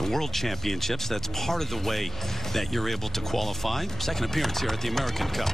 the World Championships. That's part of the way that you're able to qualify. Second appearance here at the American Cup.